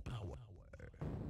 power.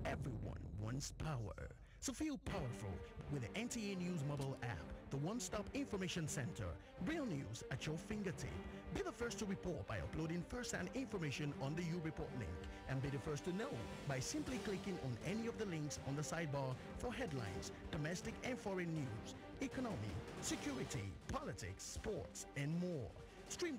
Everyone wants power. So feel powerful with the NTA News mobile app, the one-stop information center. Real news at your fingertip. Be the first to report by uploading first-hand information on the U-Report link and be the first to know by simply clicking on any of the links on the sidebar for headlines, domestic and foreign news, economy, security, politics, sports, and more. Stream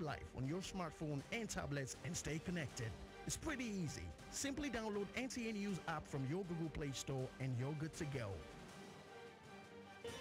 live on your smartphone and tablets and stay connected. It's pretty easy. Simply download NTA News app from your Google Play Store and you're good to go.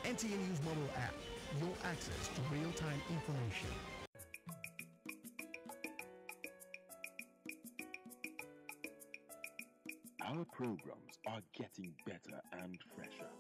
NTA News mobile app, your access to real-time information. Our programs are getting better and fresher.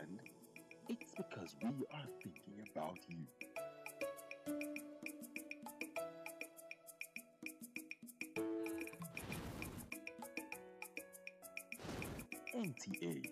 And it's because we are thinking about you. It's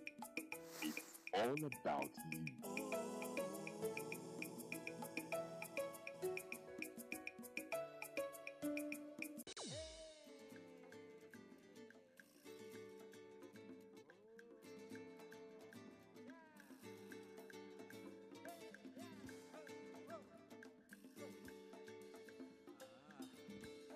all about you.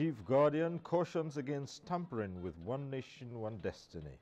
Chief Guardian cautions against tampering with One Nation, One Destiny.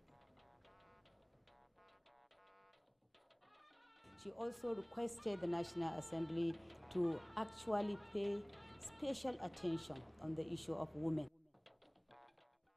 She also requested the National Assembly to actually pay special attention on the issue of women.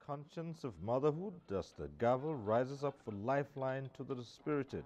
Conscience of motherhood as the gavel rises up for lifeline to the dispirited.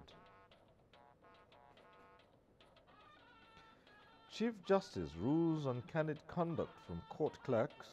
Chief Justice rules on candid conduct from court clerks.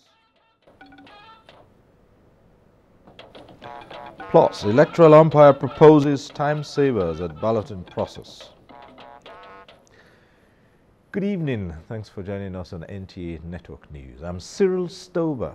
Plus, electoral umpire proposes time savers at balloting process. Good evening. Thanks for joining us on NTA Network News. I'm Cyril Stober.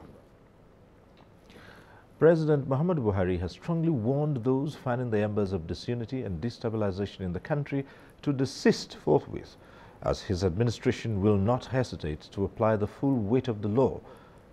President Muhammad Buhari has strongly warned those fanning the embers of disunity and destabilization in the country to desist forthwith, as his administration will not hesitate to apply the full weight of the law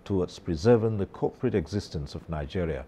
towards preserving the corporate existence of Nigeria.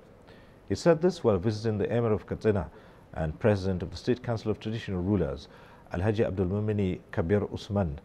He said this while visiting the Emir of Katsina and President of the State Council of Traditional Rulers, Alhaji Abdul Mumini Kabir Usman,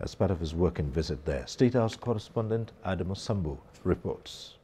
as part of his working visit there. State House correspondent Adam Sambu reports.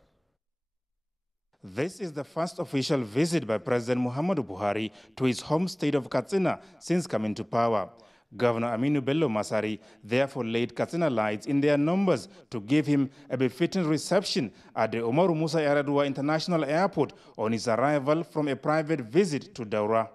This is the first official visit by President Muhammadu Buhari to his home state of Katsina since coming to power. Governor Aminu Bello Masari therefore laid Katsinalites in their numbers to give him a befitting reception at the Umaru Musa Yaradua International Airport on his arrival from a private visit to Daura.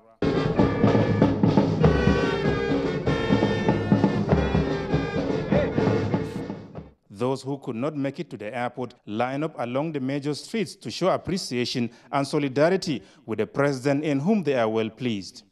Those who could not make it to the airport line up along the major streets to show appreciation and solidarity with the president in whom they are well pleased.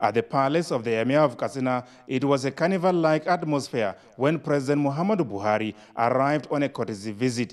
At the palace of the Emir of Katsina, it was a carnival-like atmosphere when President Muhammadu Buhari arrived on a courtesy visit.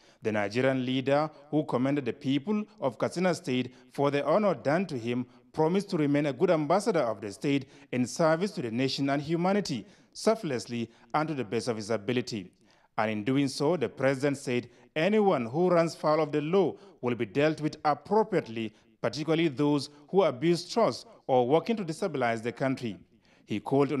The Nigerian leader, who commended the people of Katsina State for the honor done to him, promised to remain a good ambassador of the state in service to the nation and humanity, selflessly and to the best of his ability. And in doing so, the president said anyone who runs foul of the law will be dealt with appropriately, particularly those who abuse trust or working to destabilize the country. He called on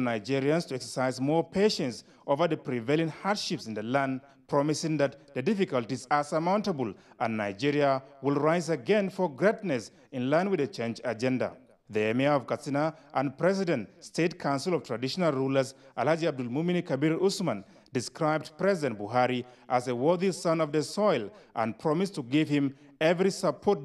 Nigerians to exercise more patience over the prevailing hardships in the land, promising that the difficulties are surmountable and Nigeria will rise again for greatness in line with the change agenda. The Emir of Katsina and President, State Council of Traditional Rulers, Alhaji Abdul Mumini Kabir Usman, described President Buhari as a worthy son of the soil and promised to give him every support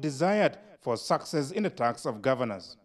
desired for success in the task of governance.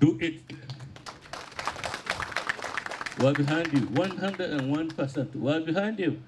Do it. We're behind you, 101%. We're behind you.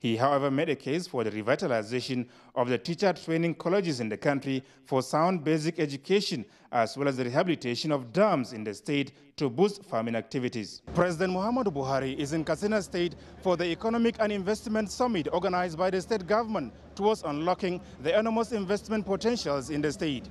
He, however, made a case for the revitalization of the teacher training colleges in the country for sound basic education, as well as the rehabilitation of dams in the state to boost farming activities. President Muhammadu Buhari is in Katsina State for the Economic and Investment Summit organized by the state government towards unlocking the enormous investment potentials in the state.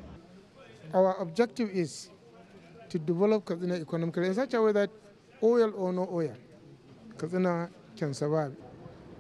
Our objective is to develop Katsina economically in such a way that oil or no oil, Katsina can survive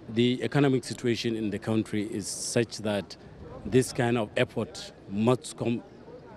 the economic situation in the country is such that this kind of effort must come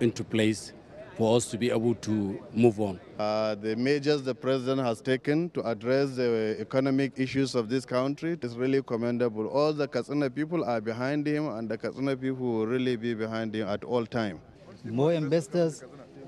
into place for us to be able to move on. Uh, the measures the president has taken to address the economic issues of this country is really commendable. All the Katsina people are behind him and the Katsina people will really be behind him at all times. More investors,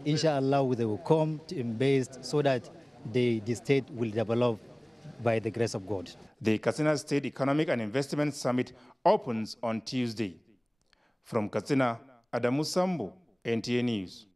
inshallah, they will come to invest so that the, the state will develop by the grace of God. The Katsina State Economic and Investment Summit opens on Tuesday. From Katsina, Adamu Sambu, NTA News.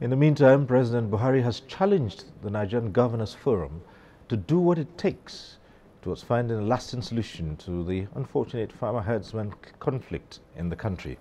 In the meantime, President Buhari has challenged the Nigerian Governors Forum to do what it takes towards finding a lasting solution to the unfortunate farmer herdsman conflict in the country.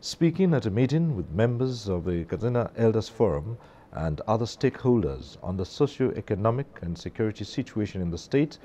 Speaking at a meeting with members of the Katsina Elders Forum, and other stakeholders on the socio-economic and security situation in the state,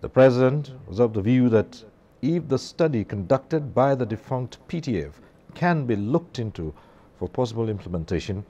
the President was of the view that if the study conducted by the defunct PTF can be looked into for possible implementation,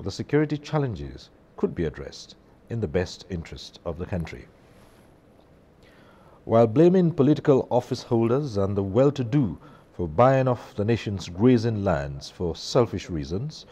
the security challenges could be addressed in the best interest of the country. While blaming political office holders and the well-to-do for buying off the nation's grazing lands for selfish reasons,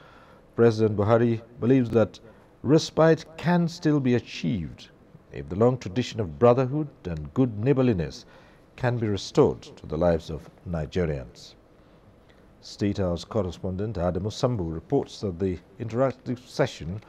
President Buhari believes that respite can still be achieved if the long tradition of brotherhood and good neighborliness can be restored to the lives of Nigerians. State House correspondent Adamu Sambu reports that the interactive session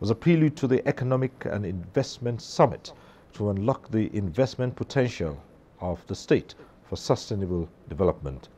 was a prelude to the Economic and Investment Summit to unlock the investment potential of the state for sustainable development.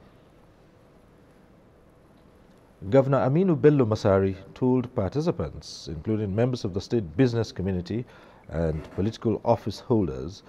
Governor Aminu Bello Masari told participants, including members of the state business community and political office holders,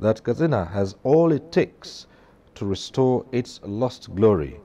that Katsina has all it takes to restore its lost glory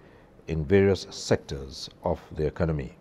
in various sectors of the economy.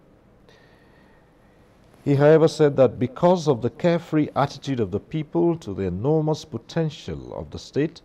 He, however, said that because of the carefree attitude of the people to the enormous potential of the state,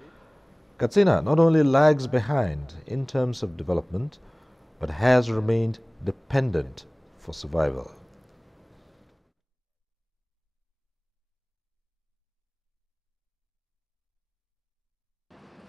Katsina not only lags behind in terms of development, but has remained dependent for survival.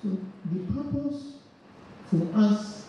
So the purpose for us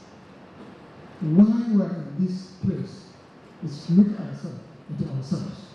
why we're in this place is to look ourselves into ourselves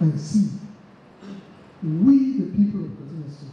and see we the people of Katsina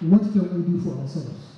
what can we do for ourselves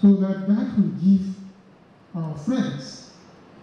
so that that will give our friends,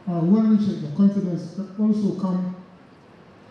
our well-wishers, the confidence that also come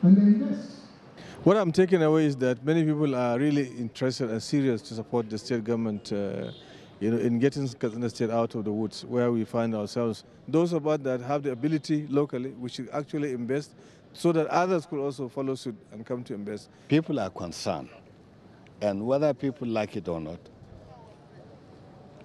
and they invest. What I'm taking away is that many people are really interested and serious to support the state government uh, you know, in getting the State out of the woods where we find ourselves. Those of us that have the ability locally, we should actually invest so that others could also follow suit and come to invest. People are concerned, and whether people like it or not,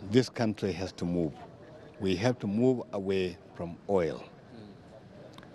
this country has to move we have to move away from oil.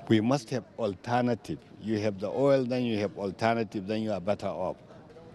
We must have alternative. You have the oil, then you have alternative, then you are better off.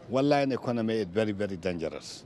One-line economy is very, very dangerous.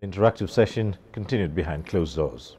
The interactive session continued behind closed doors.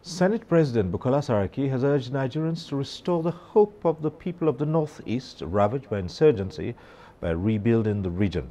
Senate President Bukola Saraki has urged Nigerians to restore the hope of the people of the Northeast ravaged by insurgency by rebuilding the region.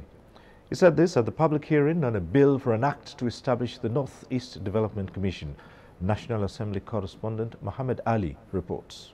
He said this at the public hearing on a bill for an act to establish the Northeast Development Commission. National Assembly correspondent Mohammed Ali reports.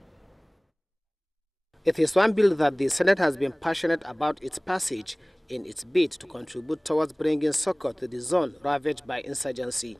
It is one bill that the Senate has been passionate about its passage in its bid to contribute towards bringing succor to the zone ravaged by insurgency.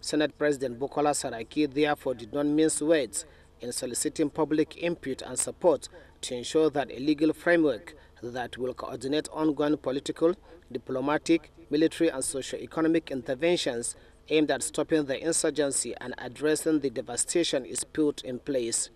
Senate President Bukola Saraki therefore did not mince words in soliciting public input and support to ensure that a legal framework that will coordinate ongoing political, diplomatic, military and socio-economic interventions aimed at stopping the insurgency and addressing the devastation is put in place.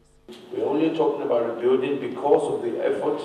We're only talking about rebuilding because of the effort,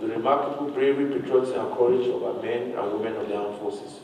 the remarkable bravery, patriotism and courage of our men and women of the armed forces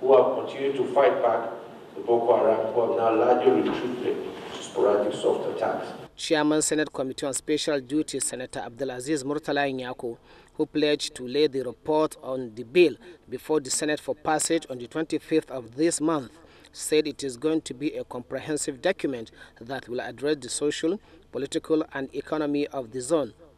who have continued to fight back the Boko Haram who have now largely retreated to sporadic soft attacks. Chairman Senate Committee on Special Duties, Senator Abdulaziz Murtala Nyako, who pledged to lay the report on the bill before the Senate for passage on the 25th of this month, said it is going to be a comprehensive document that will address the social, political and economy of the zone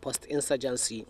post-insurgency.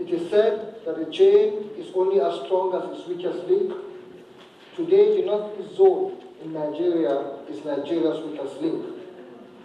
It is said that a chain is only as strong as its weakest link. Today, the Northeast Zone in Nigeria is Nigeria's weakest link.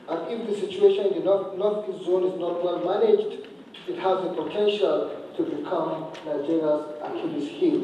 And if the situation in the North, Northeast Zone is not well managed, it has the potential to become Nigeria's Achilles heel.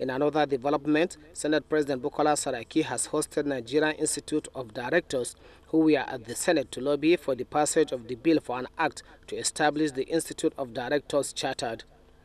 In another development, Senate President Bukola Saraki has hosted Nigerian Institute of Directors who were at the Senate to lobby for the passage of the bill for an act to establish the Institute of Directors Chartered.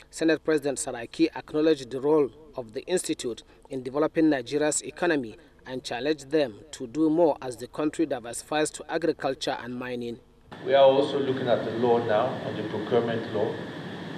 Senate President Saraki acknowledged the role of the institute in developing Nigeria's economy and challenged them to do more as the country diversifies to agriculture and mining. We are also looking at the law now, on the procurement law,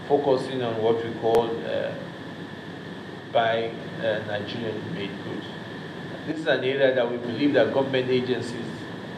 focusing on what we call uh, buy uh, Nigerian made goods. This is an area that we believe that government agencies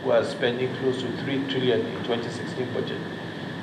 who are spending close to 3 trillion in 2016 budget,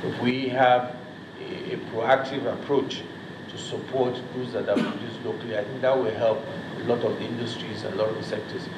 if we have a, a proactive approach to support goods that are produced locally, I think that will help a lot of the industries and a lot of the sectors.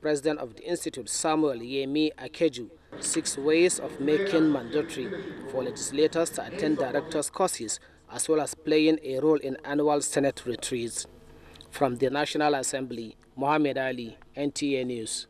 President of the Institute, Samuel Yemi Akeju, six ways of making mandatory for legislators to attend directors' courses as well as playing a role in annual Senate retreats. From the National Assembly, Mohammed Ali, NTA News.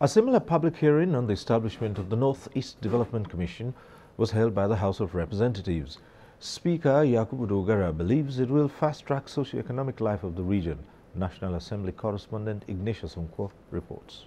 A similar public hearing on the establishment of the Northeast Development Commission was held by the House of Representatives. Speaker Yakubu Dogara believes it will fast-track socio-economic life of the region. National Assembly correspondent Ignatius Nkwo reports.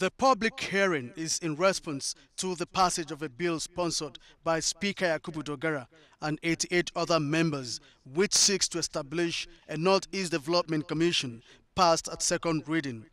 The public hearing is in response to the passage of a bill sponsored by Speaker Yakubu Dogara and 88 other members, which seeks to establish a Northeast Development Commission passed at second reading.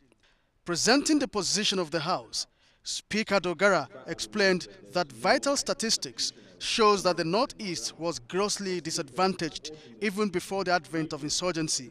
Presenting the position of the House, Speaker Dogara explained that vital statistics shows that the Northeast was grossly disadvantaged even before the advent of insurgency.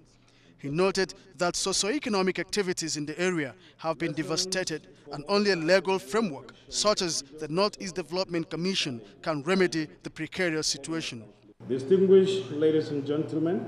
He noted that socio-economic activities in the area have been devastated and only a legal framework such as the Northeast Development Commission can remedy the precarious situation. Distinguished ladies and gentlemen,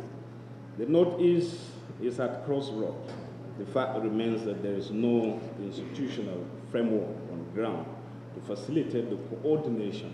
the Northeast is at crossroads. The fact remains that there is no institutional framework on the ground to facilitate the coordination,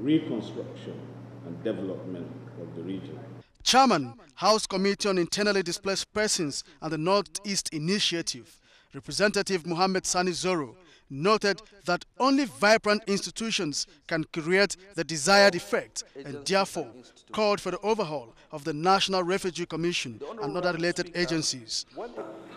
reconstruction, and development of the region. Chairman, House Committee on Internally Displaced Persons and the Northeast Initiative, Representative Mohamed Sani Zoro, noted that only vibrant institutions can create the desired effect and therefore called for the overhaul of the National Refugee Commission and other related agencies.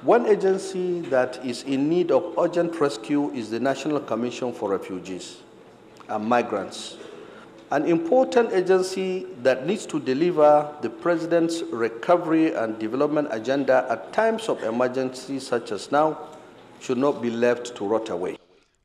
One agency that is in need of urgent rescue is the National Commission for Refugees and Migrants an important agency that needs to deliver the President's recovery and development agenda at times of emergency such as now should not be left to rot away.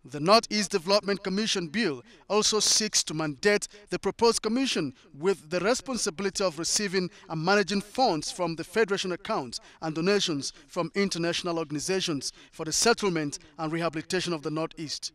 The Northeast Development Commission bill also seeks to mandate the proposed commission with the responsibility of receiving and managing funds from the Federation accounts and donations from international organizations for the settlement and rehabilitation of the Northeast.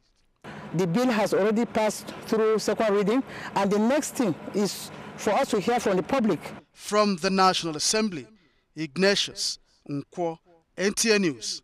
The bill has already passed through second reading, and the next thing is for us to hear from the public. From the National Assembly, Ignatius Nkwo, NTA News.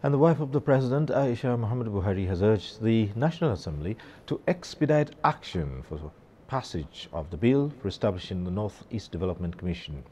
And the wife of the President, Aisha Muhammad Buhari, has urged the National Assembly to expedite action for passage of the bill for establishing the North-East Development Commission.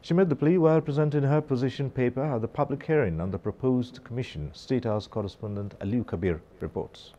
She made the plea while presenting her position paper at the public hearing on the proposed commission. State House correspondent Aliu Kabir reports.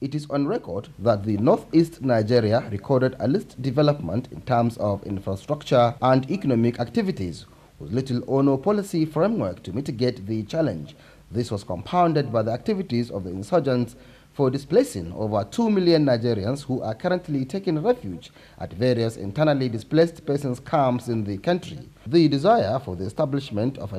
It is on record that the Northeast Nigeria recorded a least development in terms of infrastructure and economic activities, with little or no policy framework to mitigate the challenge. This was compounded by the activities of the insurgents for displacing over 2 million Nigerians who are currently taking refuge at various internally displaced persons camps in the country. The desire for the establishment of a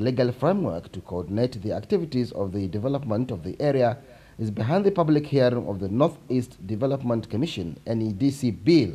legal framework to coordinate the activities of the development of the area is behind the public hearing of the Northeast Development Commission NEDC bill.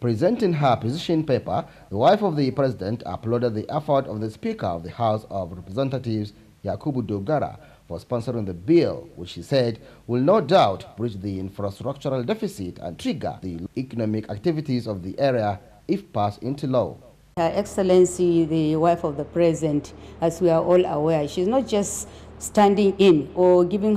Presenting her position paper, the wife of the president applauded the effort of the Speaker of the House of Representatives, Yakubu Dogara, for sponsoring the bill, which she said will no doubt bridge the infrastructural deficit and trigger the economic activities of the area if passed into law. Her Excellency, the wife of the President, as we are all aware, she's not just standing in or giving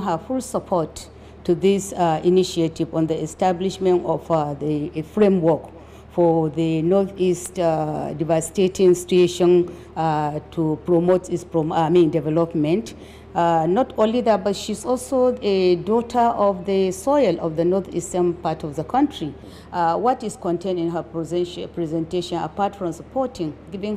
her full support to this uh, initiative on the establishment of uh, the framework for the Northeast uh, devastating situation uh, to promote its prom I mean, development. Uh, not only that, but she's also a daughter of the soil of the northeastern part of the country. Uh, what is contained in her presentation, apart from supporting, giving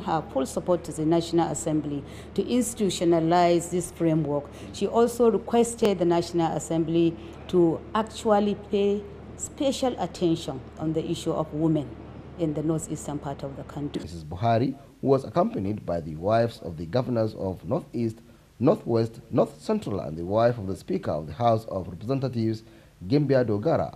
her full support to the National Assembly to institutionalize this framework, she also requested the National Assembly to actually pay special attention on the issue of women in the northeastern part of the country. Mrs. Buhari who was accompanied by the wives of the governors of Northeast Northwest, North Central and the wife of the Speaker of the House of Representatives, Gimbia Dogara,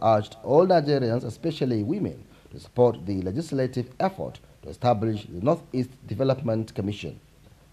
urged all Nigerians, especially women, to support the legislative effort to establish the Northeast Development Commission.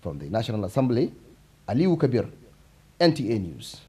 From the National Assembly, Aliu Kabir, NTA News.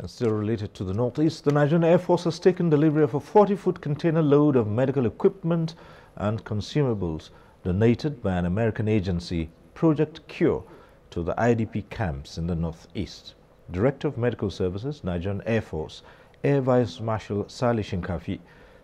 And still related to the Northeast, the Nigerian Air Force has taken delivery of a 40-foot container load of medical equipment and consumables donated by an American agency, Project Cure, to the IDP camps in the northeast. Director of Medical Services, Nigerian Air Force, Air Vice Marshal Salih Shinkafi,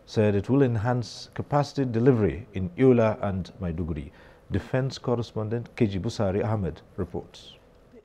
said it will enhance capacity delivery in Yola and Maiduguri. Defense correspondent Keji Busari Ahmed reports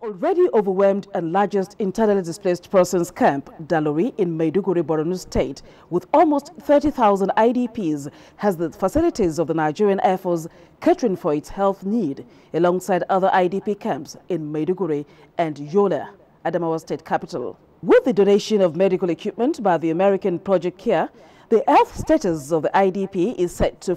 already overwhelmed and largest internally displaced persons camp, Dalori in Maiduguri, Borno State, with almost 30,000 IDPs, has the facilities of the Nigerian Air Force catering for its health need, alongside other IDP camps in Maiduguri and Yola, Adamawa State capital. With the donation of medical equipment by the American Project CURE, the health status of the IDP is set to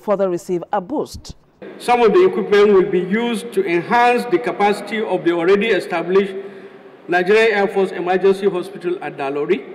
further receive a boost. Some of the equipment will be used to enhance the capacity of the already established Nigerian Air Force Emergency Hospital at Dalori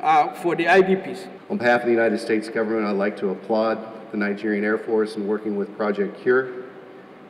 uh, for the IDPs. On behalf of the United States government, I'd like to applaud the Nigerian Air Force in working with Project CURE,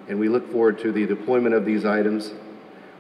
and we look forward to the deployment of these items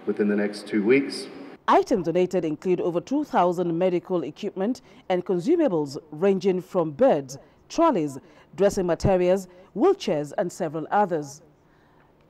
within the next two weeks. Items donated include over 2,000 medical equipment and consumables ranging from beds, trolleys, dressing materials, wheelchairs, and several others.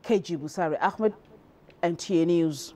Keji Busari Ahmed, NTA News.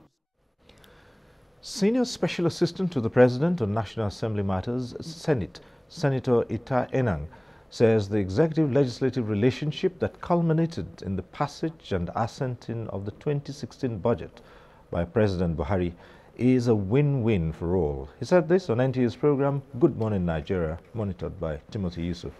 Senior Special Assistant to the President on National Assembly Matters, Senate, Senator Ita Enang, says the executive-legislative relationship that culminated in the passage and assenting of the 2016 budget by President Buhari is a win-win for all. He said this on NTA's program, Good Morning Nigeria, monitored by Timothy Yusuf.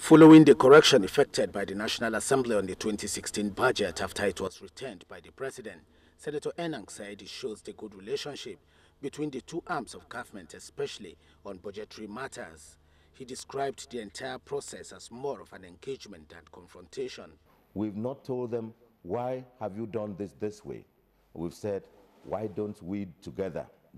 Following the correction effected by the National Assembly on the 2016 budget after it was returned by the President, Senator Enang said it shows the good relationship between the two arms of government, especially on budgetary matters. He described the entire process as more of an engagement than confrontation. We've not told them, why have you done this this way? We've said, why don't we together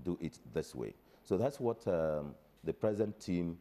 do it this way? So that's what um, the present team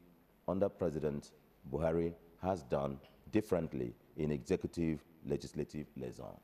under President Buhari has done differently in executive legislative liaison.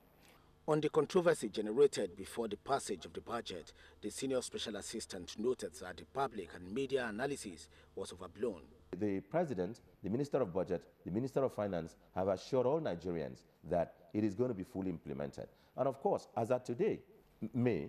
On the controversy generated before the passage of the budget, the senior special assistant noted that the public and media analysis was overblown. The President, the Minister of Budget, the Minister of Finance have assured all Nigerians that it is going to be fully implemented. And of course, as at today, May,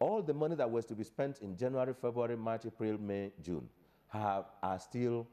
all the money that was to be spent in January, February, March, April, May, June have, are still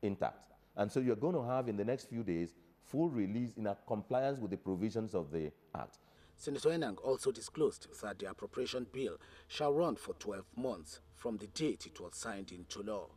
intact. And so you're going to have in the next few days full release in compliance with the provisions of the Act. Senator Enang also disclosed that the appropriation bill shall run for 12 months from the date it was signed into law.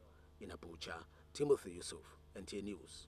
In Abuja, Timothy Yusuf, NTA News.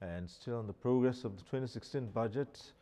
And still on the progress of the 2016 budget,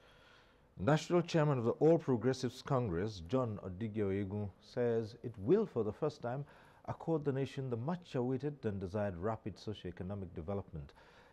National Chairman of the All Progressives Congress, John Odigie-Oyegun, says it will, for the first time, accord the nation the much-awaited and desired rapid socio-economic development.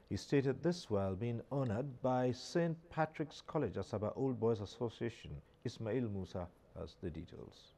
He stated this while being honored by St. Patrick's College Asaba Old Boys Association. Ismail Musa has the details.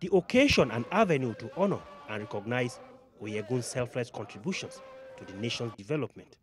The occasion and avenue to honor and recognize Oyegun's selfless contributions to the nation's development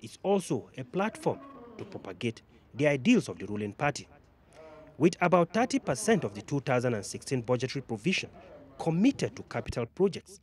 is also a platform to propagate the ideals of the ruling party. With about 30% of the 2016 budgetary provision committed to capital projects,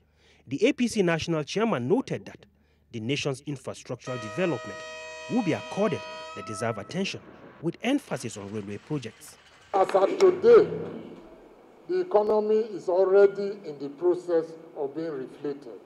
the APC national chairman noted that the nation's infrastructural development will be accorded the deserved attention with emphasis on railway projects. As of today, the economy is already in the process of being reflated.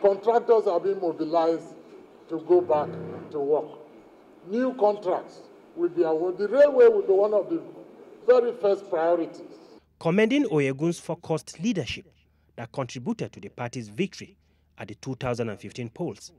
Contractors are being mobilized to go back to work. New contracts will be awarded. The railway will be one of the very first priorities. Commending Oyegun's focused leadership, that contributed to the party's victory at the 2015 polls.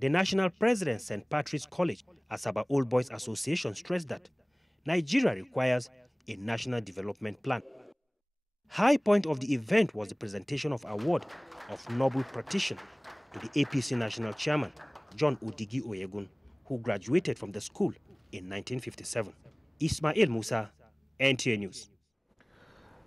The national president, St. Patrick's College, Asaba Old Boys Association stressed that Nigeria requires a national development plan. High point of the event was the presentation of award of Noble Practitioner to the APC national chairman, John Odigie-Oyegun, who graduated from the school in 1957. Ismail Musa, NTA News.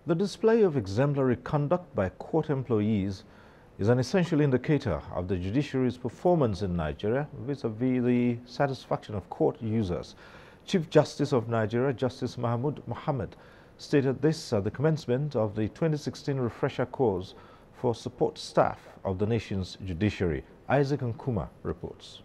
The display of exemplary conduct by court employees is an essential indicator of the judiciary's performance in Nigeria vis-a-vis -vis the satisfaction of court users. Chief Justice of Nigeria, Justice Mahmoud Mohammed, stated this at the commencement of the 2016 refresher course for support staff of the nation's judiciary. Isaac Nkuma reports.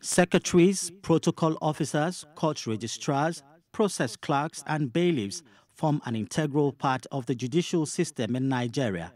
Secretaries, protocol officers, court registrars, process clerks and bailiffs form an integral part of the judicial system in Nigeria.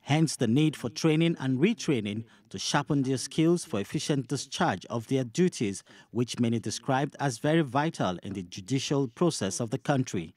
Hence the need for training and retraining to sharpen their skills for efficient discharge of their duties, which many described as very vital in the judicial process of the country.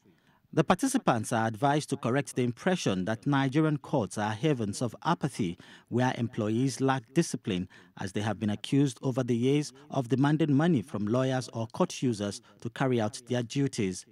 The participants are advised to correct the impression that Nigerian courts are havens of apathy where employees lack discipline as they have been accused over the years of demanding money from lawyers or court users to carry out their duties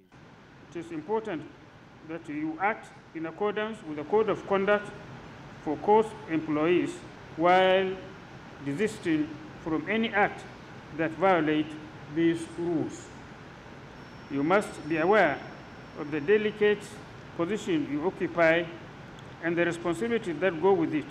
it is important that you act in accordance with the code of conduct for court employees while desisting from any act that violate these rules. You must be aware of the delicate position you occupy and the responsibilities that go with it.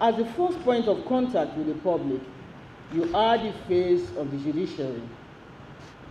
As the first point of contact with the public, you are the face of the judiciary.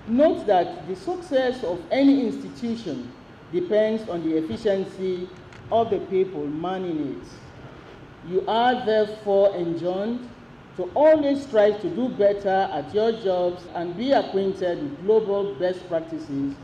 Note that the success of any institution depends on the efficiency of the people manning it. You are therefore enjoined to always strive to do better at your jobs and be acquainted with global best practices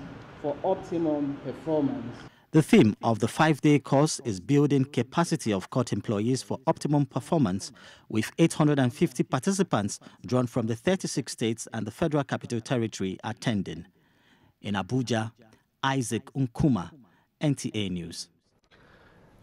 for optimum performance. The theme of the five-day course is building capacity of court employees for optimum performance, with 850 participants drawn from the 36 states and the Federal Capital Territory attending. In Abuja, Isaac Nkuma, NTA News.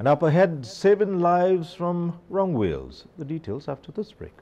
And up ahead, saving lives from wrong wheels. The details after this break.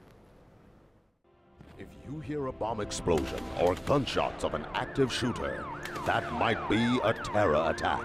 You hear a bomb explosion or gunshots of an active shooter, that might be a terror attack.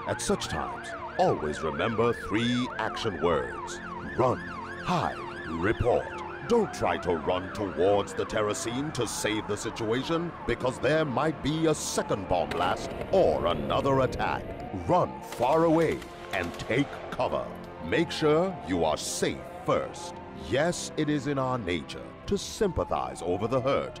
At such times, always remember three action words. Run, hide, report. Don't try to run towards the terror scene to save the situation because there might be a second bomb blast or another attack. Run far away and take cover. Make sure you are safe first. Yes, it is in our nature to sympathize over the hurt,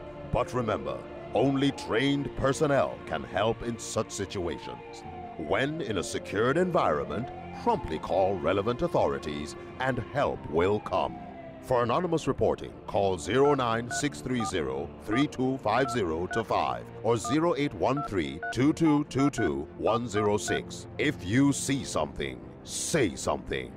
but remember, Only trained personnel can help in such situations. When in a secured environment, promptly call relevant authorities and help will come. For anonymous reporting, call 09630-3250-5 or 0813-2222-106. If you see something, say something.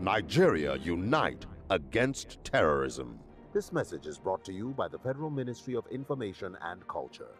Nigeria unite against terrorism. This message is brought to you by the Federal Ministry of Information and Culture.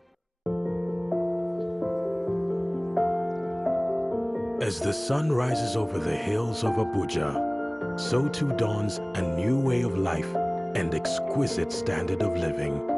As the sun rises over the hills of Abuja, so too dawns a new way of life and exquisite standard of living.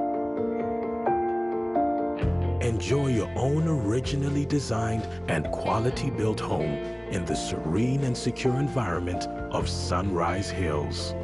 Enjoy your own originally designed and quality built home in the serene and secure environment of Sunrise Hills.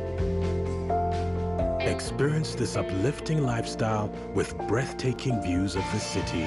Experience this uplifting lifestyle with breathtaking views of the city.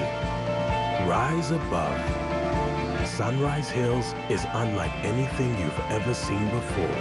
Rise above. Sunrise Hills is unlike anything you've ever seen before.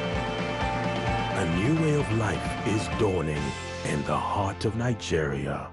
A new way of life is dawning in the heart of Nigeria.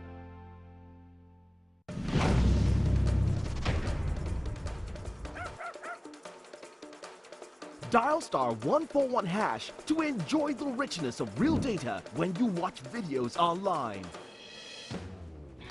Dial star 141 hash to enjoy the richness of real data when you watch videos online.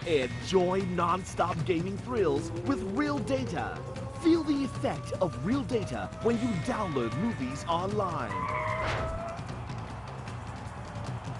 Enjoy non-stop gaming thrills with real data. Feel the effect of real data when you download movies online.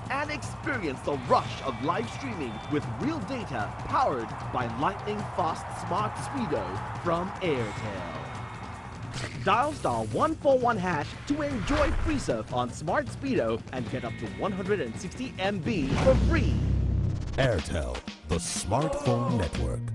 And experience the rush of live streaming with real data powered by lightning fast smart speedo from Airtel. Dial star 141 hash to enjoy free surf on Smart Speedo and get up to 160 MB for free. Airtel, the smartphone network.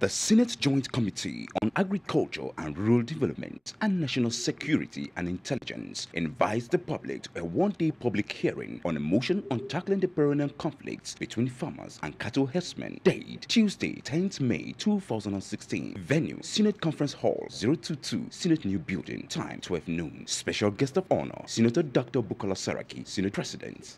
The Senate Joint Committee on Agriculture and Rural Development and National Security and Intelligence invites the public to a one-day public hearing on a motion on tackling the perennial conflicts between farmers and cattle herdsmen. Date Tuesday, 10th May 2016. Venue Senate Conference Hall 022 Senate New Building. Time 12 noon. Special guest of honor Senator Dr. Bukola Saraki, Senate President.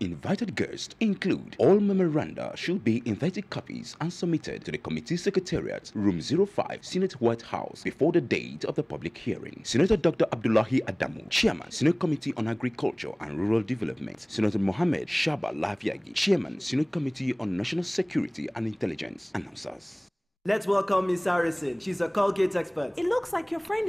Invited guests include all memoranda should be in 30 copies and submitted to the committee secretariat room 05, Senate White House, before the date of the public hearing. Senator Dr. Abdullahi Adamu, Chairman, Senate Committee on Agriculture and Rural Development. Senator Mohammed Shaba Lafiagi, Chairman, Senate Committee on National Security and Intelligence. Announcers. Let's welcome Miss Harrison. She's a Colgate expert. It looks like your friend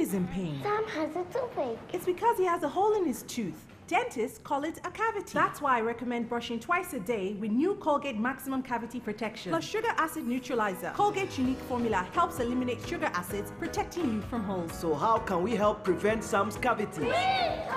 is in pain. Sam has a toothache. It's because he has a hole in his tooth. Dentists call it a cavity. That's why I recommend brushing twice a day with new Colgate Maximum Cavity Protection plus Sugar Acid Neutralizer. Colgate's unique formula helps eliminate sugar acids, protecting you from holes. So how can we help prevent Sam's cavities? Colgate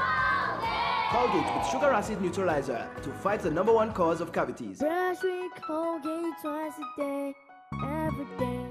Colgate with Sugar Acid Neutralizer to fight the number one cause of cavities. Brush with Colgate twice a day, every day.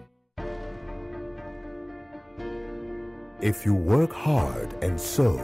If you work hard and sow,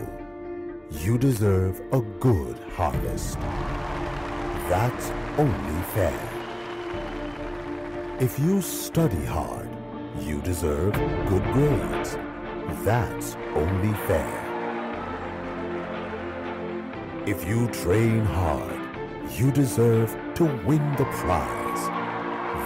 you deserve a good harvest. That's only fair. If you study hard, you deserve good grades. That's only fair. If you train hard, you deserve to win the prize.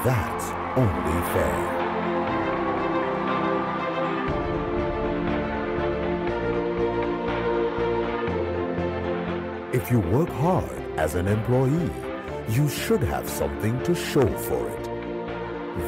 That's only fair. If you work hard as an employee, you should have something to show for it.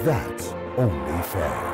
That's only fair.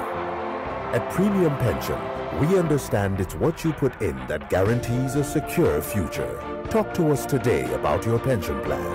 At Premium Pension, we understand it's what you put in that guarantees a secure future. Talk to us today about your pension plan.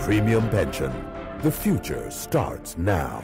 Premium Pension. The future starts now.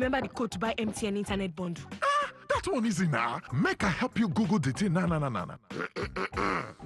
Remember the code to buy MTN internet bundle. Ah, that one easy now. Make I help you Google the thing. Na na na na na.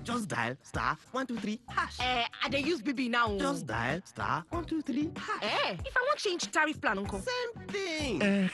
Just dial star one two three hash. Eh, I dey use BB now. Just dial star one two three hash. Eh, if I want change tariff plan, uncle. Same thing. Eh,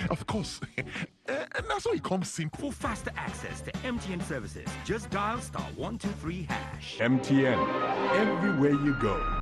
of course. Eh, na so e come simple. For faster access to MTN services, just dial star 123 hash. MTN. Everywhere you go.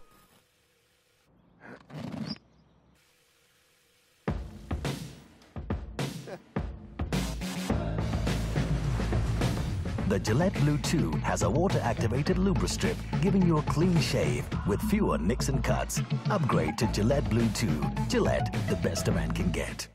The Gillette Blue 2 has a water-activated Lubrastrip, giving you a clean shave with fewer nicks and cuts. Upgrade to Gillette Blue 2. Gillette, the best a man can get.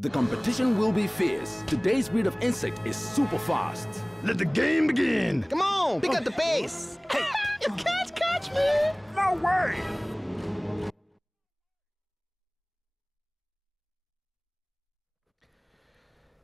The competition will be fierce. Today's breed of insect is super fast. Let the game begin. Come on, pick up the pace. Hey, you can't catch me. No way.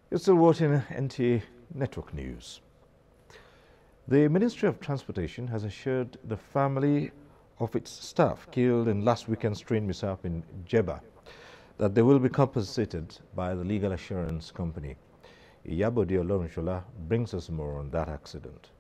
You're still watching NTA Network News. The Ministry of Transportation has assured the family of its staff killed in last weekend's train mishap in Jebba that they will be compensated by the legal assurance company. Iyabode Olorunshola brings us more on that accident.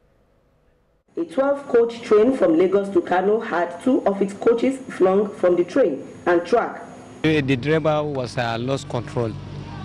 A 12-coach train from Lagos to Kano had two of its coaches flung from the train and track. The driver was uh, lost control.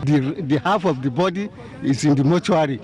The, the half of the body is in the mortuary.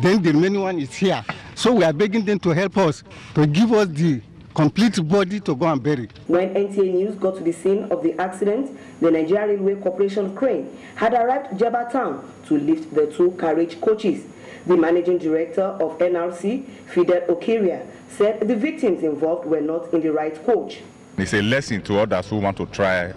Then the remaining one is here. So we are begging them to help us, to give us the complete body to go and bury. When NTA News got to the scene of the accident, the Nigeria Railway Corporation crane had arrived Jebba town to lift the two carriage coaches. The managing director of NRC, Fidet Okhiria, said the victims involved were not in the right coach. It's a lesson to others who want to try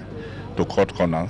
to cut corners.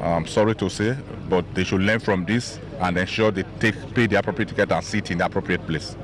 I'm sorry to say, but they should learn from this and ensure they take, pay the appropriate ticket and sit in the appropriate place.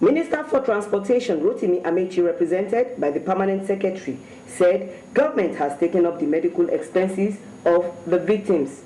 Minister for Transportation Rotimi Amaechi, represented by the Permanent Secretary, said government has taken up the medical expenses of the victims.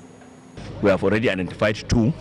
We have already identified two.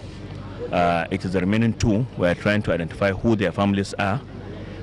Uh, it is the remaining two. We are trying to identify who their families are.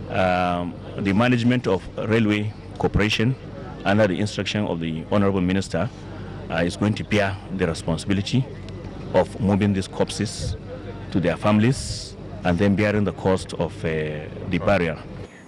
Um, the management of Railway Corporation, under the instruction of the Honorable Minister, uh, is going to bear the responsibility of moving these corpses to their families and then bearing the cost of uh, the barrier.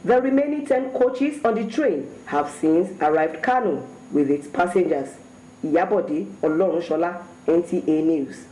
The remaining 10 coaches on the train have since arrived Kano with its passengers. Iyabode Olorunshola, NTA News.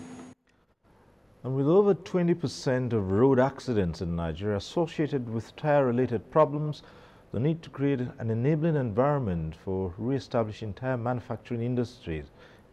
And with over 20% of road accidents in Nigeria associated with tire-related problems, the need to create an enabling environment for re-establishing tire manufacturing industries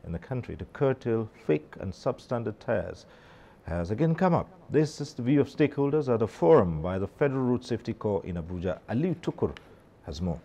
in the country to curtail fake and substandard tires has again come up. This is the view of stakeholders at a forum by the Federal Road Safety Corps in Abuja. Aliu Tukur has more.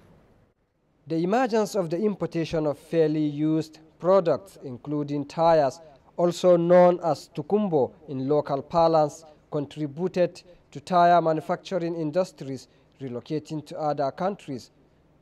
The emergence of the importation of fairly used products, including tires, also known as tokunbo in local parlance, contributed to tire manufacturing industries relocating to other countries,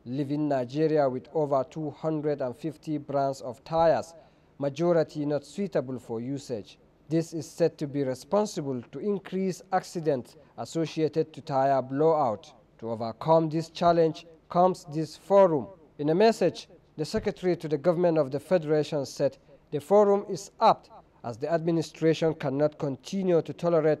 leaving Nigeria with over 250 brands of tires, majority not suitable for usage. This is said to be responsible to increase accidents associated to tire blowout. To overcome this challenge comes this forum. In a message, the Secretary to the Government of the Federation said the forum is apt as the administration cannot continue to tolerate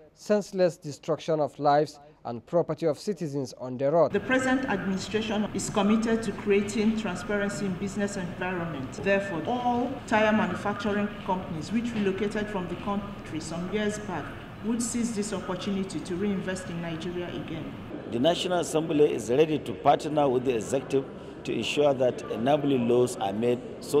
senseless destruction of lives and property of citizens on the road. The present administration is committed to creating transparency in business environment. Therefore, all tire manufacturing companies which relocated from the country some years back would seize this opportunity to reinvest in Nigeria again. The National Assembly is ready to partner with the executive to ensure that enabling laws are made so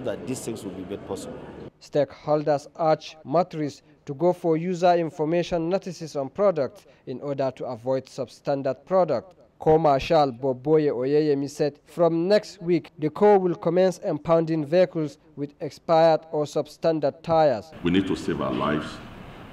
that these things will be made possible. Stakeholders urge Matris to go for user information notices on products in order to avoid substandard product. Corps Marshal Boboye Oyeyemi said from next week, the Corps will commence impounding vehicles with expired or substandard tires. We need to save our lives.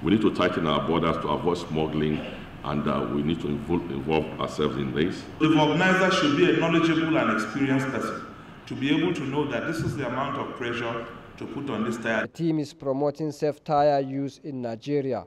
We need to tighten our borders to avoid smuggling and uh, we need to involve, involve ourselves in this. The organizer should be a knowledgeable and experienced person to be able to know that this is the amount of pressure to put on this tire. The team is promoting safe tire use in Nigeria.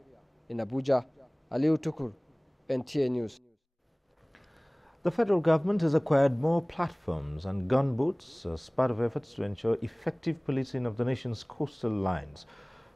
In Abuja, Aliu Tukur, NTA News. The federal government has acquired more platforms and gunboats as part of efforts to ensure effective policing of the nation's coastal lines.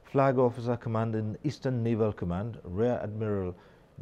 Flag Officer Commanding Eastern Naval Command, Rear Admiral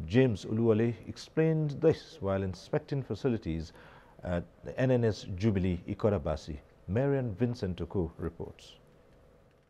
James Oluwole explained this while inspecting facilities at the NNS Jubilee Ikot Abasi. Marian Vincent Oko reports.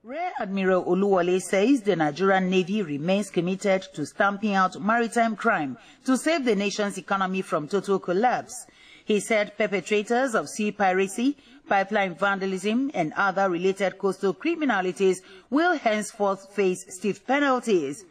Rear Admiral Oluwole says the Nigerian Navy remains committed to stamping out maritime crime to save the nation's economy from total collapse. He said perpetrators of sea piracy, pipeline vandalism, and other related coastal criminalities will henceforth face stiff penalties.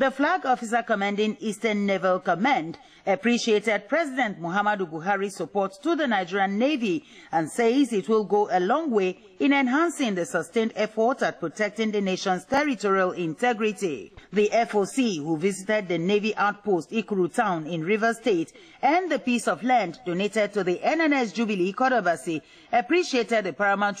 The flag officer commanding Eastern Naval Command appreciated President Muhammadu Buhari's support to the Nigerian Navy and says it will go a long way in enhancing the sustained effort at protecting the nation's territorial integrity. The FOC, who visited the Navy outpost Ikuru town in River State and the piece of land donated to the NNS Jubilee Kodabasi, appreciated the paramount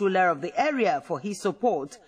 ruler of the area for his support.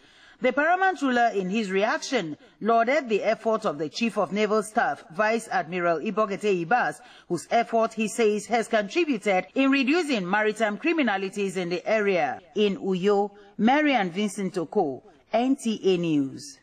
The paramount ruler, in his reaction, lauded the efforts of the Chief of Naval Staff, Vice Admiral Ibok-Ete Ibas, whose effort, he says, has contributed in reducing maritime criminalities in the area. In Uyo, Marian Vincent Oko, NTA News.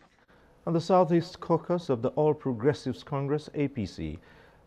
And the Southeast Caucus of the All Progressives Congress, APC,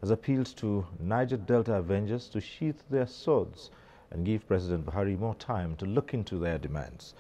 has appealed to Niger Delta Avengers to sheath their swords and give President Buhari more time to look into their demands.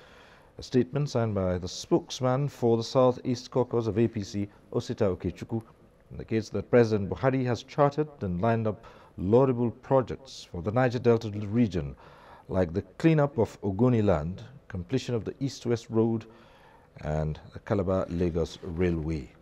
A statement signed by the spokesman for the Southeast Caucus of APC, Osita Okechukwu, indicates that President Buhari has charted and lined up laudable projects for the Niger Delta region, like the cleanup of Ogoni land, completion of the East-West Road, and the Calabar-Lagos Railway.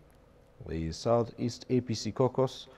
The Southeast APC Caucus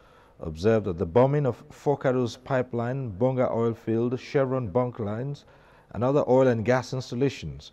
observed that the bombing of Forcados pipeline, Bonga oil field, Chevron bunk lines, and other oil and gas installations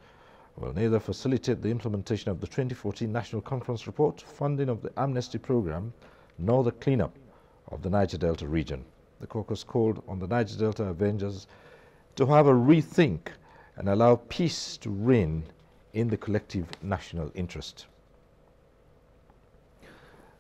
will neither facilitate the implementation of the 2014 National Conference Report, funding of the amnesty program, nor the cleanup of the Niger Delta region. The caucus called on the Niger Delta Avengers to have a rethink and allow peace to reign in the collective national interest.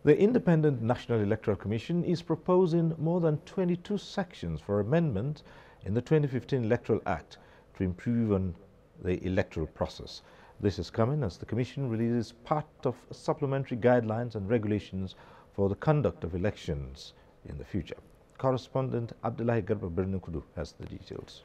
The Independent National Electoral Commission is proposing more than 22 sections for amendment in the 2015 Electoral Act to improve on the electoral process. This is coming as the Commission releases part of supplementary guidelines and regulations for the conduct of elections in the future. Correspondent Abdullahi Garba Bernukudu has the details.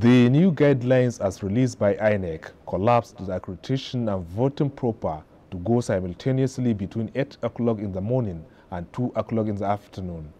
The new guidelines as released by INEC collapsed the accreditation and voting proper to go simultaneously between 8 o'clock in the morning and 2 o'clock in the afternoon.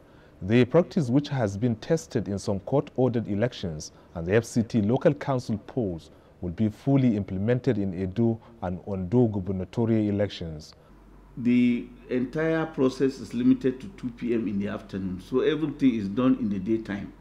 The practice which has been tested in some court-ordered elections and the FCT local council polls will be fully implemented in Edo and Ondo gubernatorial elections. The entire process is limited to 2 p.m. in the afternoon, so everything is done in the daytime.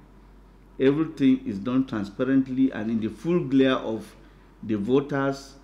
Everything is done transparently and in the full glare of the voters,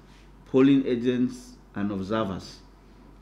polling agents, and observers.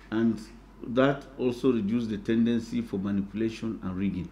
And that also reduces the tendency for manipulation and rigging.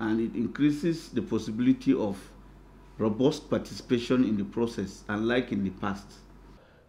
And it increases the possibility of robust participation in the process, unlike in the past.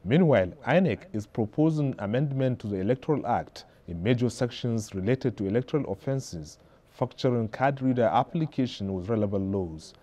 Meanwhile, INEC is proposing amendment to the Electoral Act in major sections related to electoral offences, factoring card reader application with relevant laws.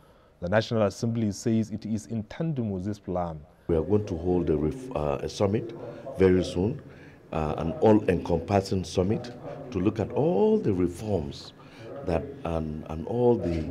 The National Assembly says it is in tandem with this plan. We are going to hold a, uh, a summit very soon uh, an all-encompassing summit to look at all the reforms that and, and all the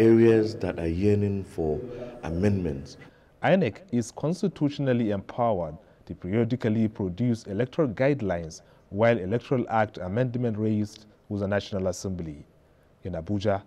areas that are yearning for amendments. INEC is constitutionally empowered to periodically produce electoral guidelines while Electoral Act amendment raised with the National Assembly. In Abuja,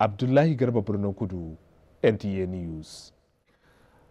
Abdullahi Garba Kudu, NTA News.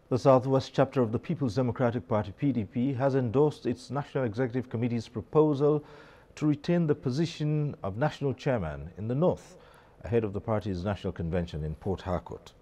The Southwest chapter of the People's Democratic Party, PDP, has endorsed its National Executive Committee's proposal to retain the position of national chairman in the North ahead of the party's national convention in Port Harcourt.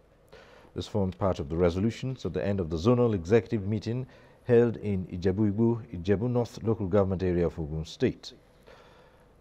This forms part of the resolutions at the end of the zonal executive meeting held in Ijebu-Igbo, Ijebu North local government area of Ogun State.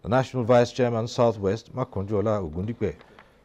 The National Vice Chairman Southwest, Makonjola Ogundipe,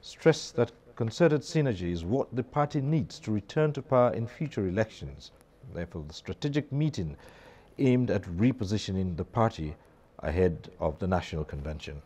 stressed that Concerted synergy is what the party needs to return to power in future elections. Therefore, the strategic meeting aimed at repositioning the party ahead of the national convention.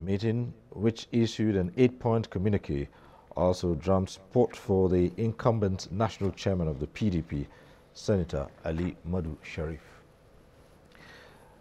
meeting, which issued an eight-point communique, also drummed support for the incumbent national chairman of the PDP, Senator Ali Modu Sheriff.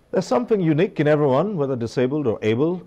There's something unique in everyone, whether disabled or able,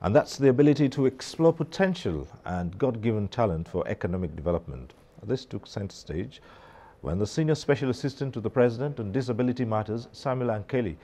and that's the ability to explore potential and God-given talent for economic development. This took center stage when the Senior Special Assistant to the President on Disability Matters, Samuel Ankeli,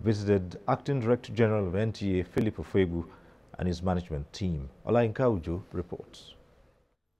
visited Acting Director General of NTA, Philip Ofegu, and his management team. Olainka Ujo reports.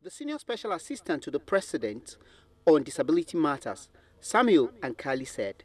The Senior Special Assistant to the President on disability matters, Samuel Ankeli said,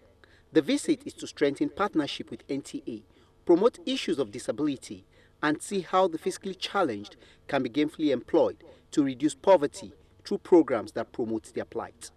the visit is to strengthen partnership with NTA, promote issues of disability, and see how the physically challenged can be gainfully employed to reduce poverty through programs that promote their plight.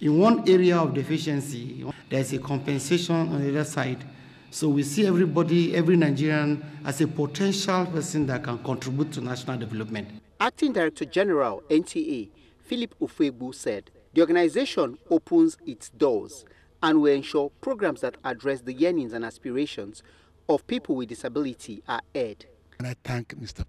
In one area of deficiency, there's a compensation on the other side. So we see everybody, every Nigerian, as a potential person that can contribute to national development. Acting Director General, NTA, Philip Ufegbu said, the organization opens its doors and will ensure programs that address the yearnings and aspirations of people with disability are aired. And I thank Mr.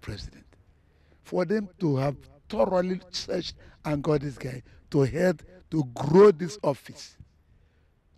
President for them to have thoroughly searched and got this guy to head to grow this office,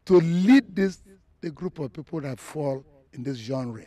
to lead this the group of people that fall in this genre.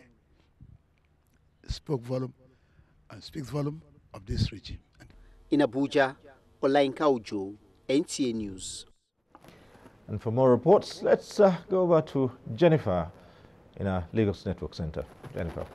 Spoke volume and speaks volume of this regime. In Abuja, Olainka Ojo, NTA News. And for more reports, let's uh, go over to Jennifer in our Lagos Network Center. Jennifer.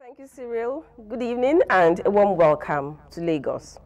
Thank you, Cyril. Good evening and a warm welcome to Lagos.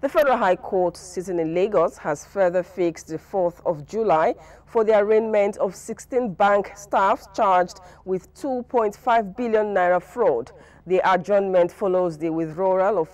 The Federal High Court sitting in Lagos has further fixed the 4th of July for the arraignment of 16 bank staff charged with 2.5 billion naira fraud. The adjournment follows the withdrawal of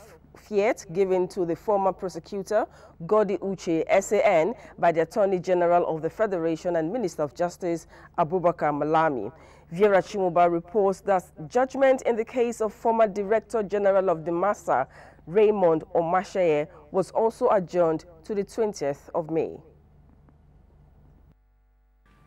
fiat given to the former prosecutor, Godi Uche, SAN, by the Attorney General of the Federation and Minister of Justice, Abubakar Malami. Vera Chimuba reports that judgment in the case of former Director General of the MASA, Raymond Omatseye, was also adjourned to the 20th of May.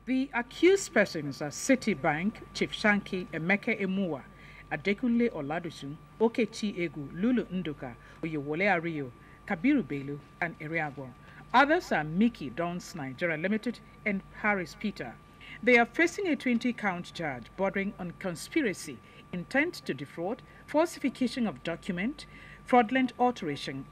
The accused persons are Citibank, Chief Shanky, Emeka Emua, Adekunle Oladusun, Okechi Egu, Lulu Nduka, Oyewole Ario, Kabiru Belu, and Iriagwo. Others are Mickey Dons Nigeria Limited and Harris Peter. They are facing a 20-count charge bordering on conspiracy, intent to defraud, falsification of document, fraudulent alteration,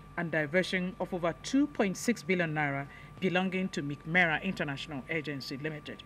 and diversion of over 2.6 billion naira belonging to McMera International Agency Limited.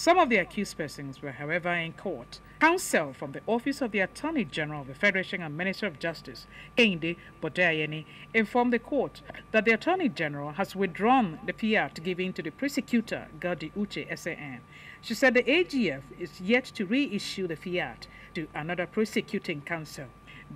Some of the accused persons were, however, in court. Counsel from the Office of the Attorney General of the Federation and Minister of Justice, Keinde Bodayeni, informed the court that the Attorney General has withdrawn the fiat given to the prosecutor, Gadi Uche SAN. She said the AGF is yet to reissue the fiat to another prosecuting counsel.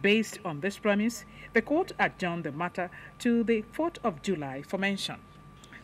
Based on this premise, the court adjourned the matter to the 4th of July for mention.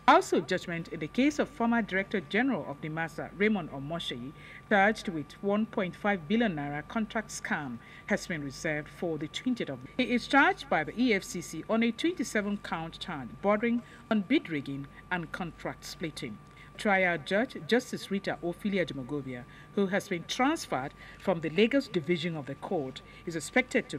Also, judgment in the case of former Director General of NIMASA, Raymond Omatseye, charged with 1.5 billion naira contract scam, has been reserved for the 20th of He is charged by the EFCC on a 27-count charge bordering on bid rigging and contract splitting. Trial Judge Justice Rita Ofili-Ajumogobia, who has been transferred from the Lagos Division of the Court, is expected to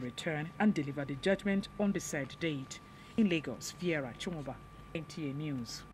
return and deliver the judgment on the said date. In Lagos, Viera Chumoba, NTA News.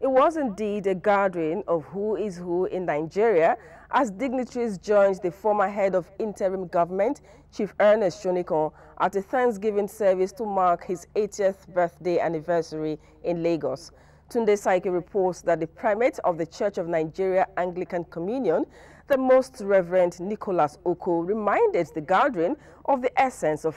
It was indeed a gathering of who is who in Nigeria as dignitaries joined the former head of interim government, Chief Ernest Shonekan, at a Thanksgiving service to mark his 80th birthday anniversary in Lagos. Tunde Saike reports that the primate of the Church of Nigeria Anglican Communion, the Most Reverend Nicholas Okoh, reminded the gathering of the essence of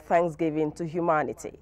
thanksgiving to humanity.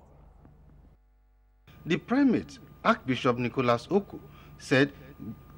The primate, Archbishop Nicholas Okoh, said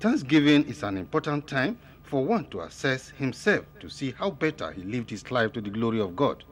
Thanksgiving is an important time for one to assess himself to see how better he lived his life to the glory of God.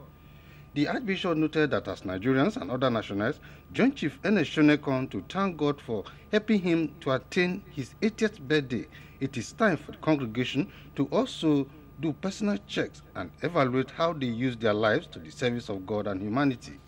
The Archbishop noted that as Nigerians and other nationals Joint Chief Ernest Shonekan to thank God for helping him to attain his 80th birthday, it is time for the congregation to also do personal checks and evaluate how they use their lives to the service of God and humanity.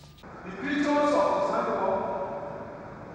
The of handiwork,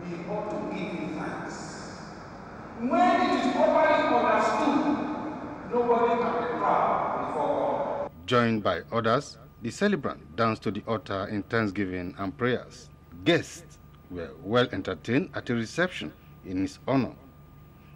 we ought to give Joined by others, the celebrant danced to the altar in thanksgiving and prayers. Guests were well entertained at a reception in his honor,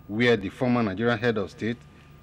where the former Nigerian head of state,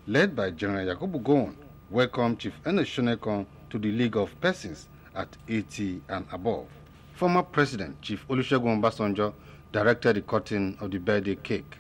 led by General Yakubu Gowon, welcomed Chief Ernest Shonekan to the League of Persons at 80 and above. Former President Chief Olusegun Obasanjo directed the cutting of the birthday cake.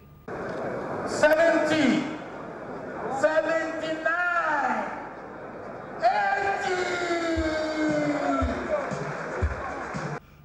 70, 79, 80.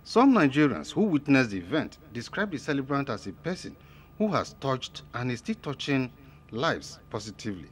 Some Nigerians who witnessed the event described the celebrant as a person who has touched and is still touching lives positively.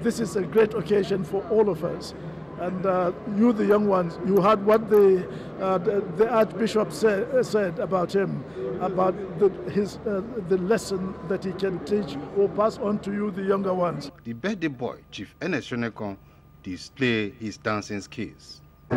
This is a great occasion for all of us. And uh, you, the young ones, you heard what the, uh, the, the, Archbishop say, said about him, about the, his, uh, the lesson that he can teach or pass on to you, the younger ones. The birthday boy, Chief Enes Shonekan, display his dancing skills. The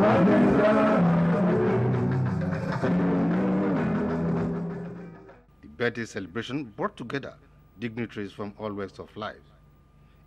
birthday celebration brought together dignitaries from all walks of life.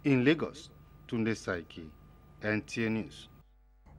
In Lagos, Tunde Saiki, NTA News.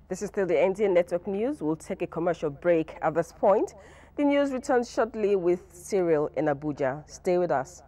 This is still the NTA Network News. We'll take a commercial break at this point. The news returns shortly with Cyril in Abuja. Stay with us.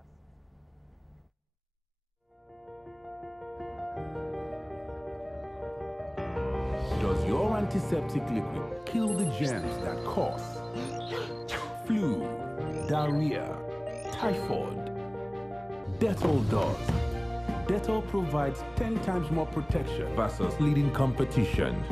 Does your antiseptic liquid kill the germs that cause flu, diarrhea, typhoid? Dettol does. Dettol provides 10 times more protection versus leading competition.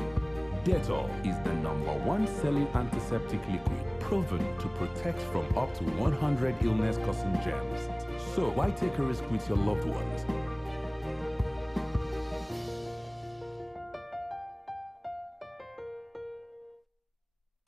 Dettol is the number one selling antiseptic liquid proven to protect from up to 100 illness-causing germs. So why take a risk with your loved ones?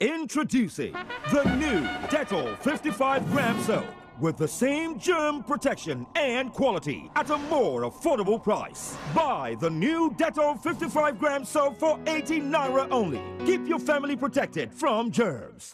Introducing the new Dettol 55 gram soap with the same germ protection and quality at a more affordable price. Buy the new Dettol 55 gram soap for 80 naira only. Keep your family protected from germs.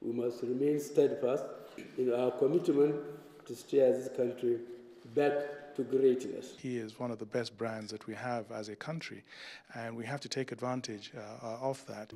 We must remain steadfast in our commitment to steer this country back to greatness. He is one of the best brands that we have as a country, and we have to take advantage uh, of that.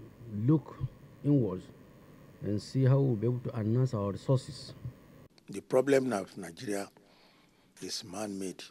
Look inwards and see how we'll be able to enhance our resources. The problem now of Nigeria is man-made.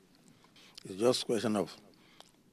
It's just a question of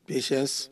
patience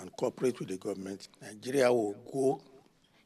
and cooperate with the government. Nigeria will go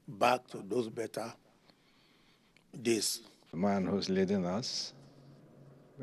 back to those better days. The man who's leading us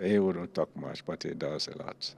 he wouldn't talk much, but he does a lot.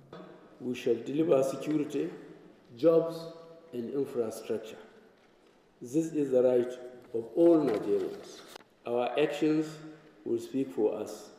We shall deliver security, jobs, and infrastructure. This is the right of all Nigerians. Our actions will speak for us.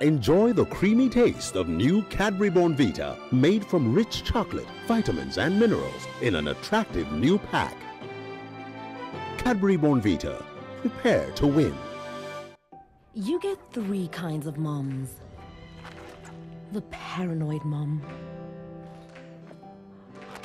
Enjoy the creamy taste of new Cadbury Vita, made from rich chocolate, vitamins and minerals in an attractive new pack. Cadbury Vita, prepare to win. You get three kinds of moms. The paranoid mom,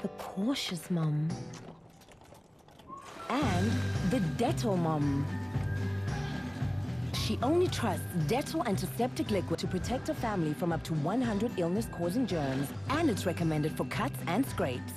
the cautious mom, and the Dettol mom. She only trusts Dettol antiseptic liquid to protect her family from up to 100 illness-causing germs, and it's recommended for cuts and scrapes.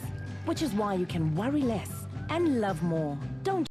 Which is why you can worry less and love more. Don't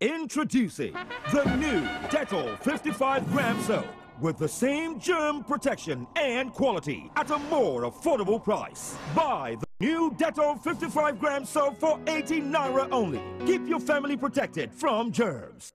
Introducing the new Dettol 55 gram soap with the same germ protection and quality at a more affordable price. Buy the new Dettol 55 gram soap for 80 naira only. Keep your family protected from germs.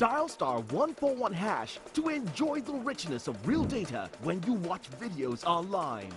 Dial star 141 hash to enjoy the richness of real data when you watch videos online.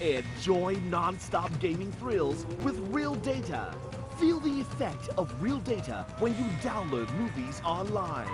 Enjoy non-stop gaming thrills with real data. Feel the effect of real data when you download movies online.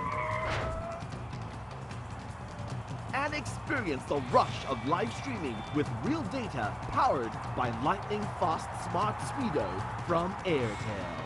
And experience the rush of live streaming with real data powered by lightning fast smart speedo from Airtel.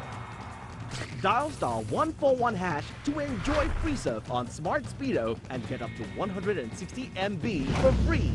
Dial star 141 hash to enjoy free surf on Smart Speedo and get up to 160 MB for free.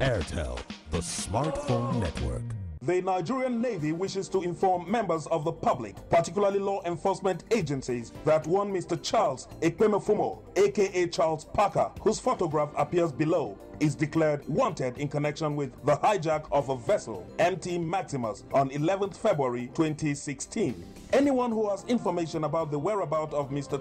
Airtel, the smartphone network. The Nigerian Navy wishes to inform members of the public, particularly law enforcement agencies, that one Mr. Charles Ekpemefumo, aka Charles Parker, whose photograph appears below, is declared wanted in connection with the hijack of a vessel, MT Maximus, on 11th February 2016. Anyone who has information about the whereabouts of Mr.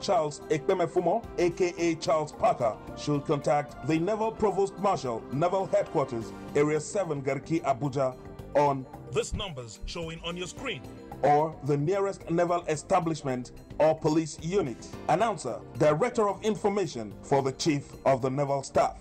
Charles Ekpemefumo, aka Charles Parker, should contact the Naval Provost Marshal, Naval Headquarters, Area 7 Garki, Abuja, on these numbers showing on your screen or the nearest naval establishment or police unit. Announcer, Director of Information for the Chief of the Naval Staff.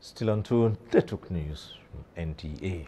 Still on to Network News from NTA.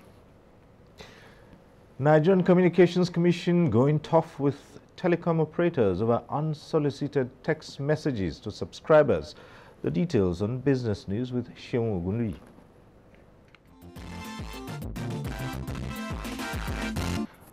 Nigerian Communications Commission going tough with telecom operators over unsolicited text messages to subscribers. The details on business news with Sheung Ogunri.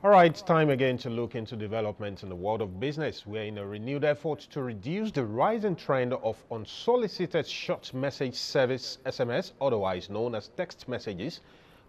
All right, time again to look into developments in the world of business. We're in a renewed effort to reduce the rising trend of unsolicited short message service, SMS, otherwise known as text messages,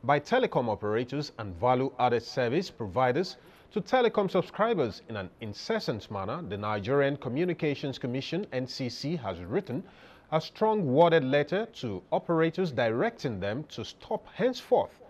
by telecom operators and value-added service providers to telecom subscribers in an incessant manner, the Nigerian Communications Commission, NCC, has written a strong worded letter to operators directing them to stop henceforth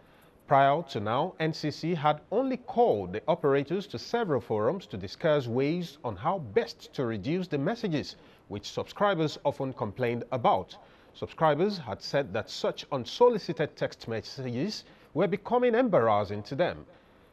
Prior to now, NCC had only called the operators to several forums to discuss ways on how best to reduce the messages which subscribers often complained about. Subscribers had said that such unsolicited text messages were becoming embarrassing to them.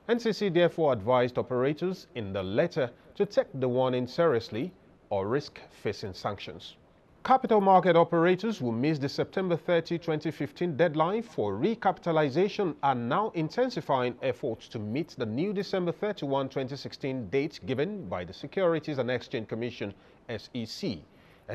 NCC therefore advised operators in the letter to take the warning seriously or risk facing sanctions. Capital market operators who missed the September 30, 2015 deadline for recapitalization are now intensifying efforts to meet the new December 31, 2016 date given by the Securities and Exchange Commission, SEC.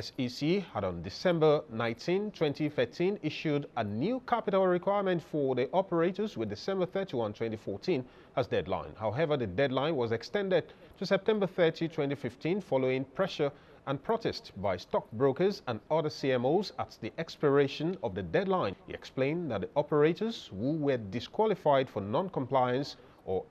SEC had on December 19, 2013 issued a new capital requirement for the operators with December 31, 2014 as deadline. However, the deadline was extended to September 30, 2015 following pressure and protest by stockbrokers and other CMOs at the expiration of the deadline. He explained that the operators who were disqualified for non-compliance or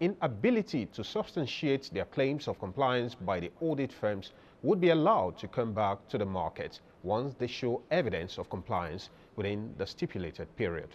inability to substantiate their claims of compliance by the audit firms would be allowed to come back to the market once they show evidence of compliance within the stipulated period.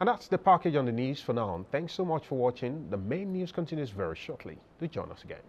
And that's the package on the news for now. Thanks so much for watching. The main news continues very shortly. Do join us again.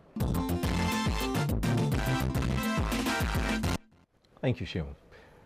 Thank you, Shion.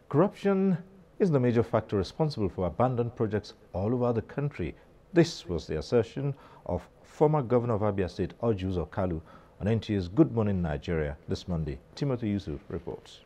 Corruption is the major factor responsible for abandoned projects all over the country. This was the assertion of former Governor of Abia State, Orji Uzor Kalu, on NTA's Good Morning Nigeria this Monday. Timothy Yusuf reports.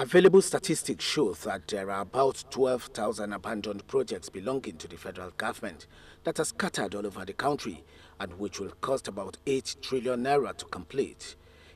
Available statistics show that there are about 12,000 abandoned projects belonging to the federal government that are scattered all over the country and which will cost about 8 trillion naira to complete.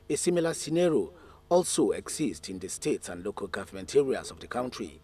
A similar scenario also exists in the states and local government areas of the country.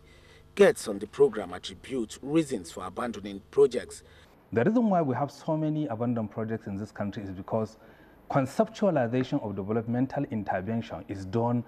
Guests on the program attribute reasons for abandoning projects. The reason why we have so many abandoned projects in this country is because conceptualization of developmental intervention is done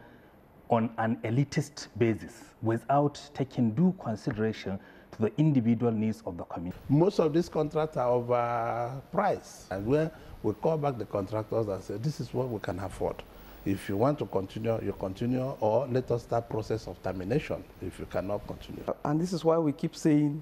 on an elitist basis without taking due consideration to the individual needs of the community. Most of these contracts are overpriced, uh, and where we call back the contractors and say, this is what we can afford. If you want to continue, you continue, or let us start process of termination if you cannot continue. And this is why we keep saying,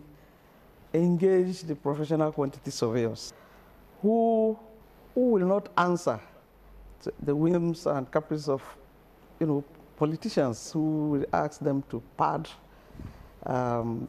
engage the professional quantity surveyors who, who will not answer the whims and caprices of, you know, politicians who will ask them to pad um,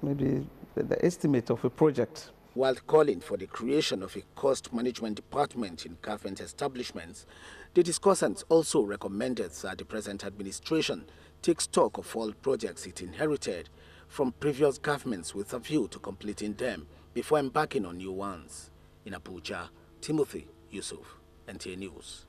maybe the, the estimate of a project. While calling for the creation of a cost management department in government establishments, the discussants also recommended that the present administration take stock of all projects it inherited from previous governments with a view to completing them before embarking on new ones. In Abuja, Timothy Yusuf, NTA News.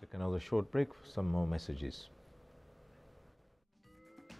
Take another short break for some more messages.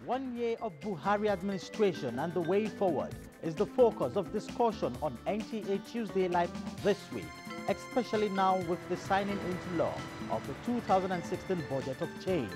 One year of Buhari administration and the way forward is the focus of discussion on NTA Tuesday Live this week. especially now with the signing into law of the 2016 budget of change.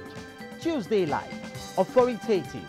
Tuesday Live, authoritative,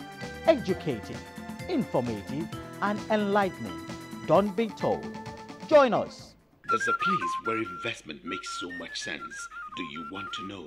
educative, informative, and enlightening. Don't be told. Join us. There's a place where investment makes so much sense. Do you want to know?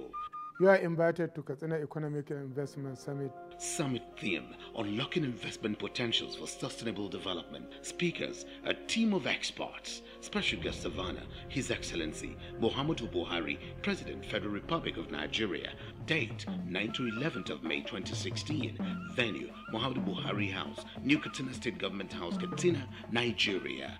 You are invited to Katsina Economic Investment Summit. Summit theme Unlocking Investment Potentials for Sustainable Development. Speakers A team of experts. Special guest Savannah, His Excellency Muhammadu Buhari, President, Federal Republic of Nigeria. Date 9 to 11th of May 2016. Venue Muhammadu Buhari House, New Katsina State Government House, Katsina, Nigeria.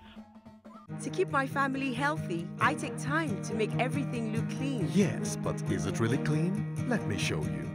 To keep my family healthy, I take time to make everything look clean. Yes, but is it really clean? Let me show you.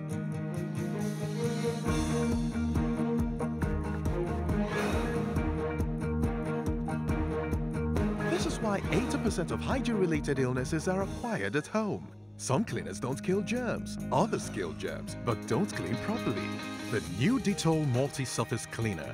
This is why 80% of hygiene-related illnesses are acquired at home. Some cleaners don't kill germs, others kill germs, but don't clean properly. The new Dettol Multi-Surface Cleaner.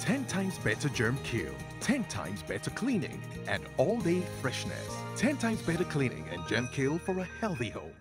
10 times better germ kill, 10 times better cleaning, and all-day freshness. 10 times better cleaning and germ kill for a healthy home.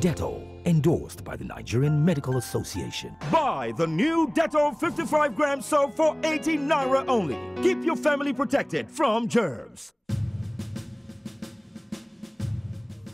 Dettol, endorsed by the Nigerian Medical Association. Buy the new Dettol 55 gram soap for 80 naira only. Keep your family protected from germs.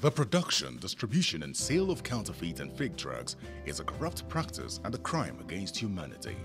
The production, distribution, and sale of counterfeit and fake drugs is a corrupt practice and a crime against humanity.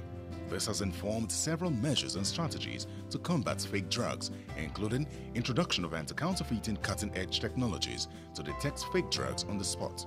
This has informed several measures and strategies to combat fake drugs, including introduction of anti-counterfeiting cutting-edge technologies to detect fake drugs on the spot.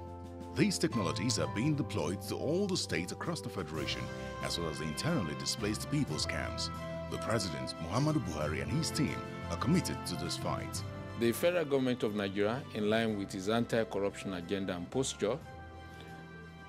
These technologies are being deployed to all the states across the Federation, as well as the internally displaced people's camps. The President, Muhammadu Buhari, and his team are committed to this fight. The federal government of Nigeria, in line with its anti-corruption agenda and posture,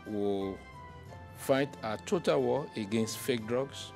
will fight a total war against fake drugs,